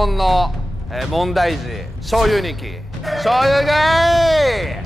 本のえー問題児醤油ニキ醤油ゲ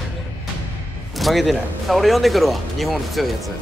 イ！負けてない。俺呼んでくるわ。日本強いやつ。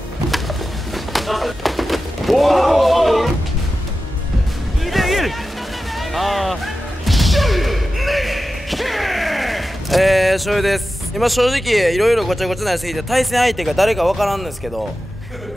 えー、醤油です今正直いろいろごちゃごちゃなりすぎて対戦相手が誰かわからんですけど、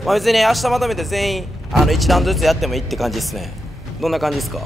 まあ、別に明日まとめて全員あの1ラウンドずつやってもいいって感じですねどんな感じですか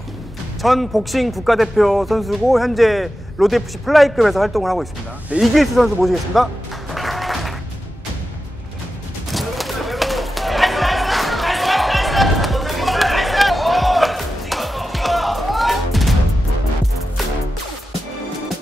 전 복싱 국가대표 선수고 현재 로드FC 플라이급에서 활동을 하고 있습니다. 네, 이길수 선수 모시겠습니다.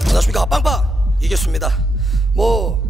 안녕하십니까 빵빵 이길수입니다. 뭐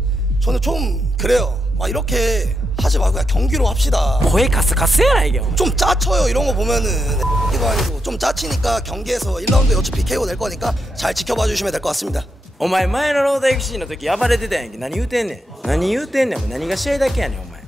저는 좀 그래요. 막 이렇게 하지 말고 그냥 경기로 합시다. 거의 가스 가스야 이게. 좀 짜쳐요 이런 거 보면은. 이거 아니고 좀 짜치니까 경기에서 1라운드 어차피 KO 될 거니까 잘 지켜봐 주시면 될 것 같습니다 お前前のロード FC の時暴れてたやんけ何言うてんねん何言うてんねんお前何が試合だけやねんお前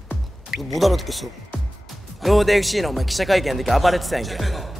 못 알아듣겠어 ロード FC のお前記者会見の時暴れてたやんけ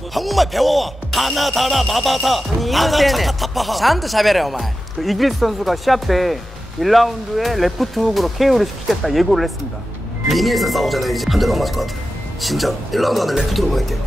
한국말 배워와 가나다라 마바타 何言うてんねんち 아사차타타파하 ゃんと喋れお前 그 이길수 선수가 시합 때 1라운드에 레프트 훅으로 KO를 시키겠다 예고를 했습니다. 리니에서 싸우잖아요 이제 한 대만 맞을 것 같아 진짜 1라운드 안에 레프트로 보낼게요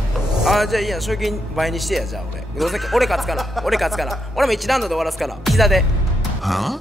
あじゃあいいや賞金倍にしてやじゃあ俺どうせ俺勝つから俺勝つから俺も1ラウンドで終わらすから膝で 야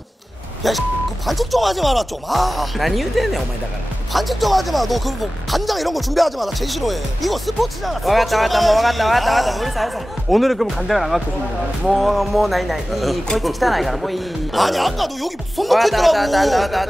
그 반칙 좀 하지 마라 좀아 何言うてんねんお前だから 반칙 좀 하지 마너 그 뭐 간장 이런 거 준비하지 마나 제일 싫어해 이거 스포츠잖아 分かった分かったもう分かった分かった分かったうるさいうるさい 오늘은 그럼 간장을 안 갖고 오신 거예요? もうもうないないいいこいつ汚いからもういい 아니 아까 너 여기 손分か 놓고 った分かった分かった分 있더라고 かっ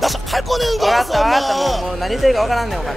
た 나 진짜 칼 꺼내는 줄 分かった分 알았어 かったもう 엄마 もう何言ってるか分からんねんお前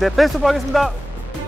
네, 패스 오프하겠습니다.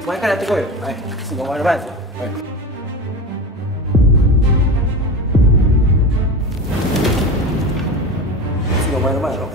마이카리 뜨거워요. 네, 이거 많이 봐야죠. 네. 이거 많이 봐야죠.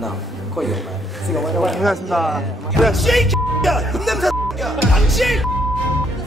나, 거의 이거 봐요. 이거 많이 봐요. 고생하셨습니다. 야, 쉐이 야, 냄새 야, 쉐이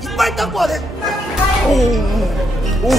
이빨 닦고 하네. 오, 오.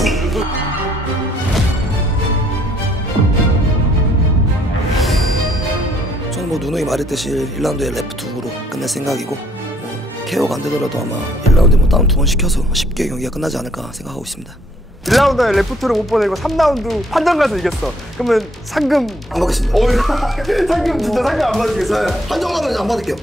저는 뭐 누누이 말했듯이 1라운드에 레프트 훅으로 끝낼 생각이고 뭐 KO가 안 되더라도 아마 1라운드에 뭐 다운 두 번 시켜서 쉽게 경기가 끝나지 않을까 생각하고 있습니다. 1라운드에 레프트를 못 보내고 3라운드 판정 가서 이겼어. 그러면 상금 안 받겠습니다. 상금 진짜 상금 안 받으시겠어요? 한정 나면 이제 안 받을게요.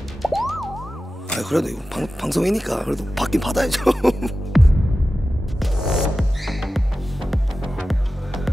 아 그래도 이거 방, 방송이니까 그래도 받긴 받아야죠.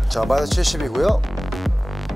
자 마이너스 70이고요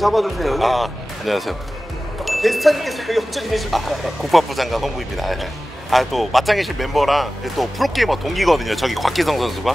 잡아주세요 여기 아, 안녕하세요. 게스트님께서 여기 어쩌 계십니까 국밥부 장관 홍구입니다. 예. 아, 또 맞짱이실 멤버랑 또 프로게이머 동기거든요. 저기 곽기성 선수가.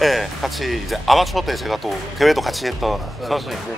예, 같이 이제 아마추어 때 제가 또 대회도 같이 했던 선수인데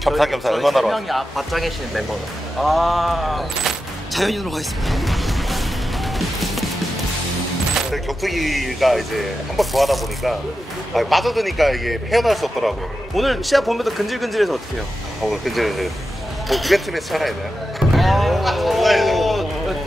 겸사겸사 응원하러 왔어요. 자연인으로 가겠습니다 그 격투기가 이제 한번더 하다 보니까 아, 빠져드니까 이게 헤어날 수 없더라고요. 오늘 시합 보면서 근질근질해서 어떻게 해요? 아, 오늘 근데 뭐 이벤트 매치 하나 있나요?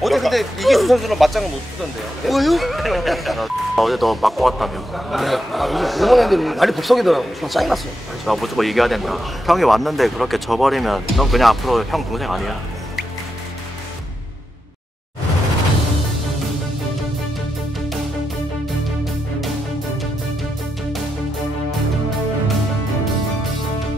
어제 근데 이기수 선수는 맞짱을 못 쓰던데요 뭐요? 어제 너 맞고 왔다며 일본 애들이 말이 북석이더라고 좀 짜증 났어 나 무조건 이겨야 된다 형이 왔는데 그렇게 져버리면 넌 그냥 앞으로 형 동생 아니야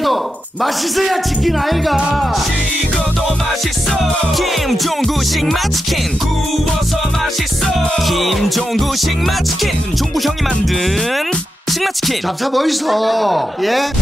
식어도 맛있어야 치킨 아이가. 식어도 맛있어. 김종구식 맛치킨. 구워서 맛있어. 김종구식 맛치킨. 종구 형이 만든 식맛치킨. 잡사 보이소. 예?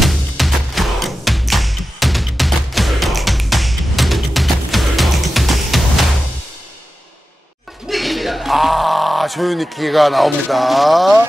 아 쇼유니키가 나옵니다.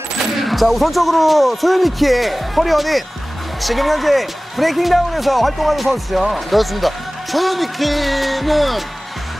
자 우선적으로 쇼유니키의 커리어는 지금 현재 브레이킹 다운에서 활동하는 선수죠. 그렇습니다. 쇼유니키는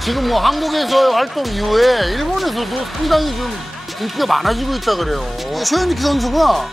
지금 뭐 한국에서의 활동 이후에 일본에서도 상당히 좀 인기가 많아지고 있다 그래요. 쇼유니키 선수가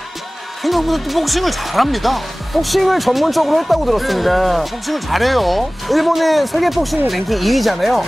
생각보다 또 복싱을 잘합니다. 복싱을 전문적으로 했다고 들었습니다. 복싱을 잘해요. 일본은 세계 복싱 랭킹 2위잖아요.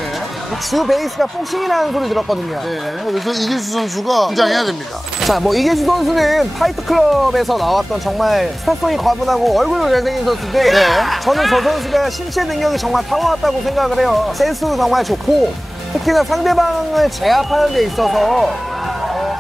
주 베이스가 복싱이라는 소리 들었거든요. 네, 그래서 이길수 선수가 등장해야 됩니다. 자, 뭐 이길수 선수는 파이트 클럽에서 나왔던 정말 스타성이 과분하고 얼굴도 잘생긴 선수인데 네. 저는 저 선수가 신체 능력이 정말 타고났다고 생각을 해요. 센스도 정말 좋고 특히나 상대방을 제압하는 데 있어서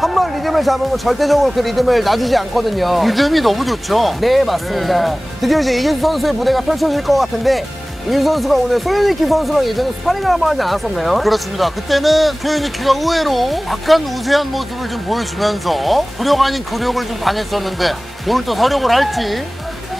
한 번 리듬을 잡으면 절대적으로 그 리듬을 놔주지 않거든요. 리듬이 너무 좋죠. 네, 맞습니다. 드디어 이제 이길수 선수의 무대가 펼쳐질 것 같은데 이길수 선수가 오늘 쇼유니키 선수랑 예전에 스파링을 한번 하지 않았었나요? 그렇습니다. 그때는 쇼유니키가 의외로 약간 우세한 모습을 좀 보여주면서 굴욕 아닌 굴욕을 좀 당했었는데 오늘 또 설욕을 할지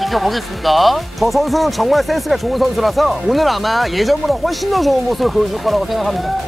지켜보겠습니다. 저 선수는 정말 센스가 좋은 선수라서 오늘 아마 예전보다 훨씬 더 좋은 모습을 보여줄 거라고 생각합니다.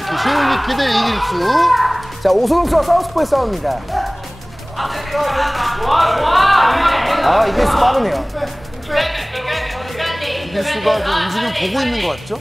대 쇼유니키, 쇼유니키 대 이길수. 자, 오소독수와 사우스포의 싸움입니다. 아, 이길수 빠르네요. 이길수가 좀 움직임 보고 있는 것 같죠?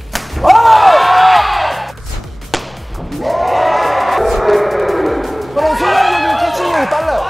저런 순간적인 캐치능력이 빨라요.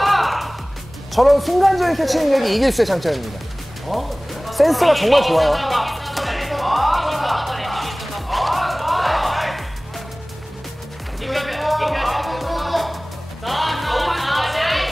저런 순간적인 캐치능력이 이길수의 장점입니다. 센스가 정말 좋아요.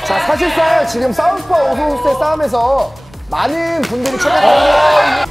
자, 사실상 지금 사우스파 오소독수의 싸움에서 많은 분들이 찾아가는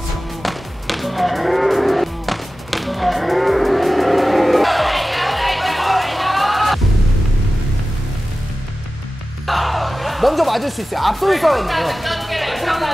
먼저 맞을 수 있어요. 앞손 싸움이에요.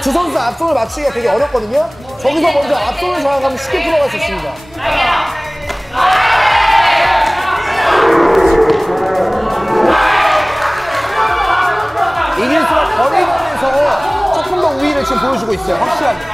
두 선수 앞손을 맞추기가 되게 어렵거든요. 저기서 먼저 앞손을 정확하면 쉽게 풀어갈 수 있습니다. 보여주고 있어요. 확실하게.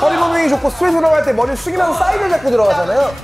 허리 범윙이 좋고 스트레이트 들어갈 때 머리를 숙이면서 사이드를 잡고 들어가잖아요.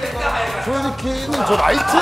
쇼유니키는 저 라이트에서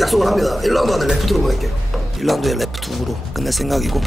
약속을 합니다. 1라운드 안에 레프트로 보낼게요. 1라운드에 레프트 훅으로 끝낼 생각이고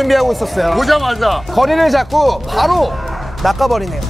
준비하고 있었어요. 보자마자 거리를 잡고 바로 낚아버리네요.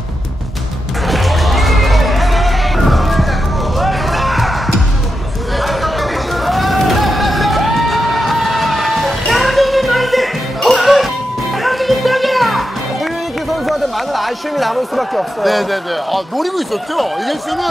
쇼유니키 선수한테 많은 아쉬움이 남을 수밖에 없어요. 네네네. 아, 노리고 있었죠? 이길수는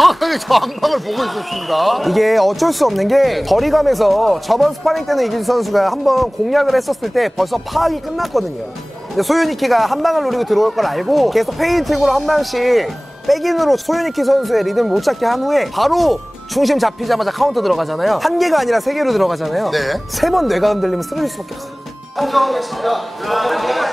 정확하게 저 한방을 보고 있었습니다. 이게 어쩔 수 없는 게 거리감에서 저번 스파링 때는 이길수 선수가 한번 공략을 했었을 때 벌써 파악이 끝났거든요. 근데 쇼유니키가 한 방을 노리고 들어올 걸 알고 계속 feinting으로 한 방씩 백인으로 쇼유니키 선수의 리듬을 못 찾게 한 후에 바로 중심 잡히자마자 카운터 들어가잖아요. 한 개가 아니라 세 개로 들어가잖아요. 네. 세 번 뇌가 흔들리면 쓰러질 수밖에 없어요.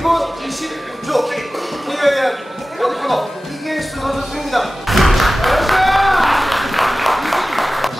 1분 26초.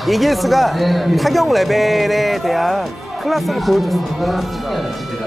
이길스가 타격 레벨에 대한 클래스를 보여줬습니다.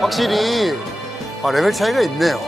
확실히 아, 레벨 차이가 있네요.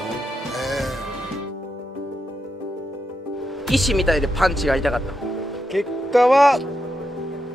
石みたいでパンチが痛かった結果は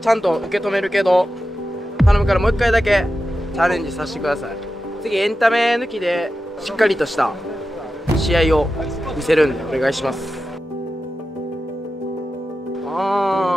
ちゃんと受け止めるけど頼むからもう一回だけチャレンジさせてください次エンタメ抜きでしっかりとした試合を見せるんでお願いしますあー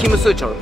キム・スーチョル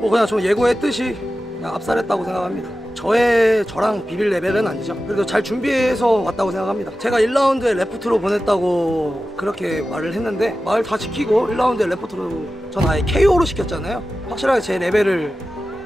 뭐 그냥 저 예고했듯이 그냥 압살했다고 생각합니다. 저의 저랑 비빌 레벨은 아니죠. 그래도 잘 준비해서 왔다고 생각합니다. 제가 1라운드에 레프트로 보냈다고 그렇게 말을 했는데 말 다 지키고 1라운드에 레프트로 전 아예 KO로 시켰잖아요. 확실하게 제 레벨을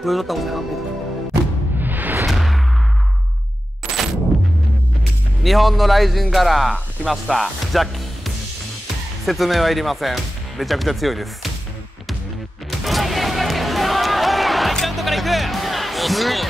보여줬다고 생각합니다. 日本の雷神から来ましたジャッキ 説明はいりません。めちゃくちゃ強いです。す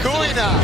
ごいな。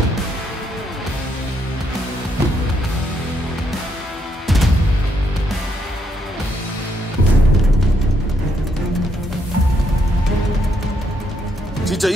진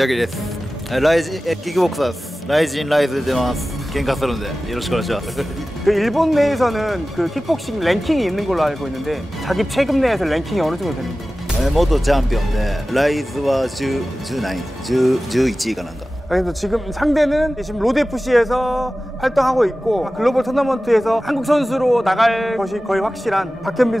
ですライジンキックボクサーです。ライジンライズ出ます。喧嘩するんで。よろしくお願いします。 그 일본 내에서는 그 킥복싱 랭킹이 있는 걸로 알고 있는데 자기 체급 내에서 랭킹이 어느 정도 되는 거예요? えー元チャンピオンでライズは10 10何位10 11位かなんか 그래서 지금 상대는 지금 로드 FC에서 활동하고 있고 글로벌 토너먼트에서 한국 선수로 나갈 것이 거의 확실한 박현빈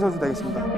선수 되겠습니다.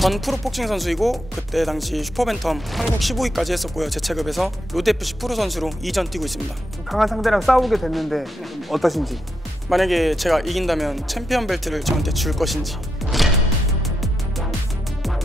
전 프로 복싱 선수이고 그때 당시 슈퍼밴텀 한국 15위까지 했었고요. 제 체급에서 로드FC 프로 선수로 2전 뛰고 있습니다. 강한 상대랑 싸우게 됐는데 어떠신지? 만약에 제가 이긴다면 챔피언 벨트를 저한테 줄 것인지.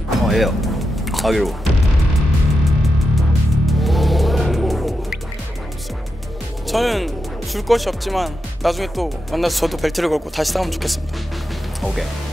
어, ええよ. 가기로. 저는 줄 것이 없지만 나중에 또 만나서 저도 벨트를 걸고 다시 싸우면 좋겠습니다. 오케이.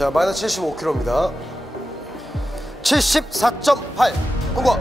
자 마이너스 75kg입니다 74.8 통과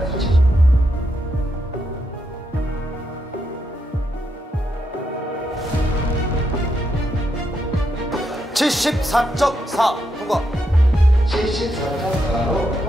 (74.4) 통과 74.4로 통과 자,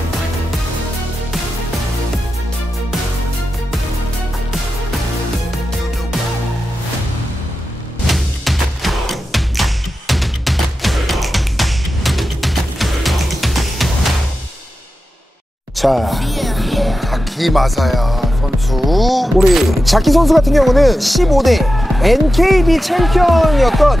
자키 마사야 선수. 우리 자키 선수 같은 경우는 15대 NKB 챔피언이었던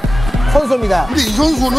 선수입니다. 근데 이 선수는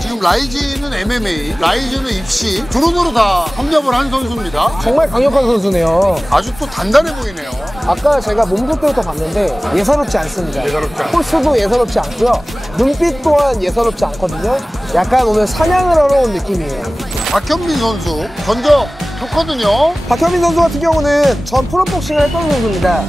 지금 라이즈는 MMA, 라이즈는 입시 드론으로 다 섭렵을 한 선수입니다. 정말 강력한 선수네요. 아주 또 단단해 보이네요. 아까 제가 몸도 때부터 봤는데 예사롭지 않습니다. 예사롭지 않아요. 폴스도 예사롭지 않고요. 눈빛 또한 예사롭지 않거든요. 약간 오늘 사냥을 하러 온 느낌이에요. 박현민 선수 전적 좋거든요. 박현민 선수 같은 경우는 전 프로복싱을 했던 선수입니다.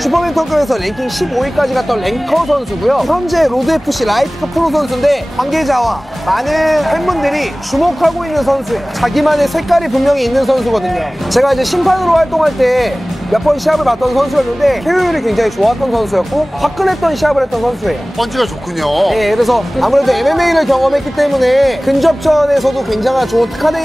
슈퍼밴텀급에서 랭킹 15위까지 갔던 랭커 선수고요. 현재 로드FC 라이트급 프로 선수인데 관계자와 많은 팬분들이 주목하고 있는 선수예요. 자기만의 색깔이 분명히 있는 선수거든요. 제가 이제 심판으로 활동할 때 몇번 시합을 봤던 선수였는데 효율이 굉장히 좋았던 선수였고 화끈했던 시합을 했던 선수예요. 펀치가 좋군요. 네, 그래서 아무래도 MMA를 경험했기 때문에 근접전에서도 굉장한 좋은 특화되어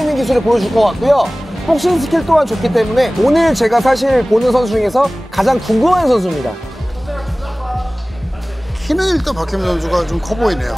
있는 기술을 보여줄 것 같고요. 복싱 스킬 또한 좋기 때문에 오늘 제가 사실 보는 선수 중에서 가장 궁금한 선수입니다. 키는 일단 박현민 선수가 좀 커 보이네요.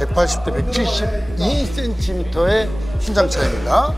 180대 172cm의 신장 차이입니다.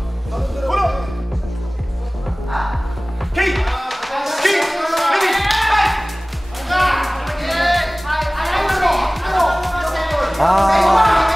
아,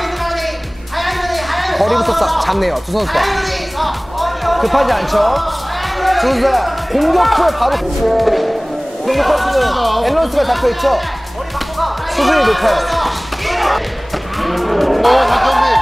거리부터 싹 잡네요, 두 선수가. 급하지 않죠? 두 선수가 공격 후에 바로 공격할 수 있는 밸런스가 잡혀있죠? 수준이 높아요. 어, 박현민.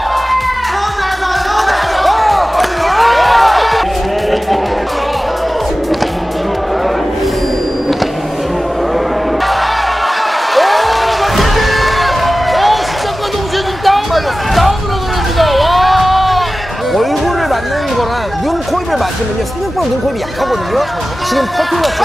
입을 맞으면요 생각보다 눈, 코, 입이 약하거든요. 지금 퍼팅로서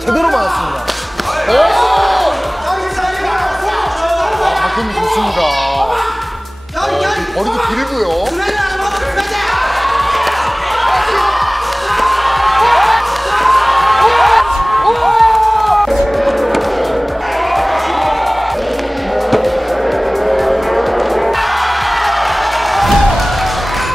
제대로 맞았습니다. 아, 박현민 좋습니다. 어리도 길고요.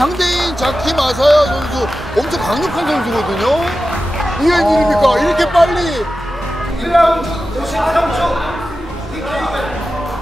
상대인 자키 마사야 선수 엄청 강력한 선수거든요. 이게 웬일입니까? 이렇게 빨리 1라운드 93초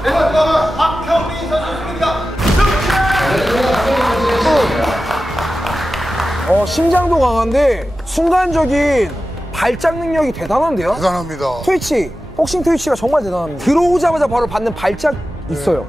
대상가와 박형민 선수 승리입니다. 어, 심장도 강한데 순간적인 발작 능력이 대단한데요? 대단합니다. 트위치, 복싱 트위치가 정말 대단합니다. 들어오자마자 바로 받는 발작 있어요.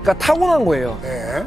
그러니까 타고난 거예요. 네.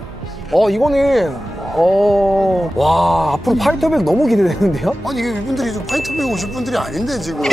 어, 이거는 어, 와, 앞으로 파이터백 너무 기대되는데요? 아니 이게 이분들이 좀 파이터백 오실 분들이 아닌데 지금.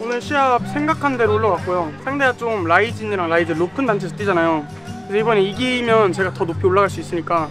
오늘 시합 생각한 대로 올라갔고요. 상대가 좀 라이진이랑 라이즈 높은 단체에서 뛰잖아요. 그래서 이번에 이기면 제가 더 높이 올라갈 수 있으니까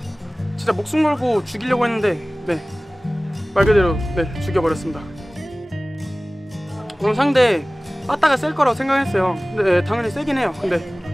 진짜 목숨 걸고 죽이려고 했는데 네. 말 그대로 네, 죽여버렸습니다. 오늘 상대 빠따가 셀 거라고 생각했어요. 근데 네, 당연히 세긴 해요. 근데